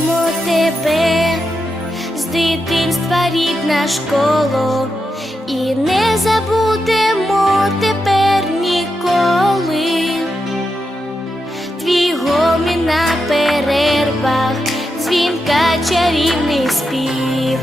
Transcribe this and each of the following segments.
Любимо тебе з дитинства рідна школа, і не забудемо тепер ніколи. Твій гомін на перервах, дзвінка чарівний спів,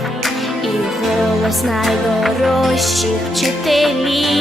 і голос найдорожчих вчителів.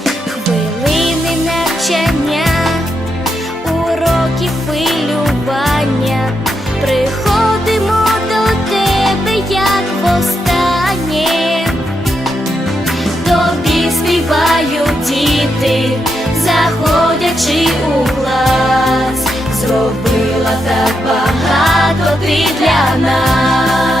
Нас.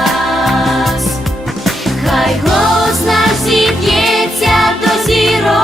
Хай голос наш зіб'ється до зірок,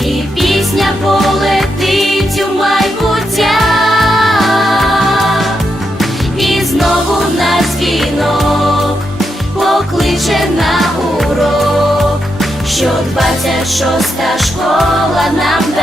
і пісня полетить у майбуття, і знову на дзвінок покличе на урок, що двадцять шоста школа нам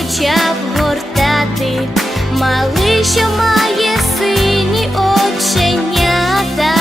і розпочав гортати. Малий, що має сині оченята.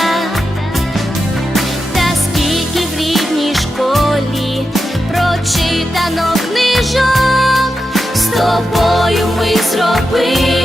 Та скільки в рідній школі прочитано книжок, з тобою ми зробили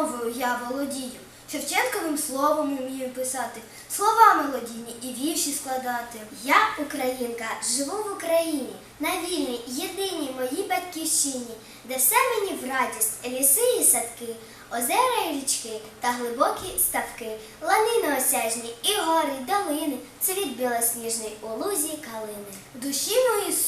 мовою я володію. Шевченковим словом вмію писати, слова мелодійні і вірші складати. Я українка, живу в Україні, на вільній, єдиній моїй батьківщині, де все мені в радість, ліси і садки, озера і річки та глибокі ставки, лани неосяжні і гори, й долини, цвіт білосніжний у лузі калини. В душі моїй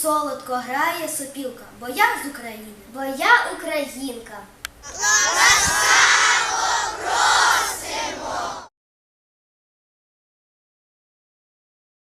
солодко грає сопілка, бо я з України, бо я українка.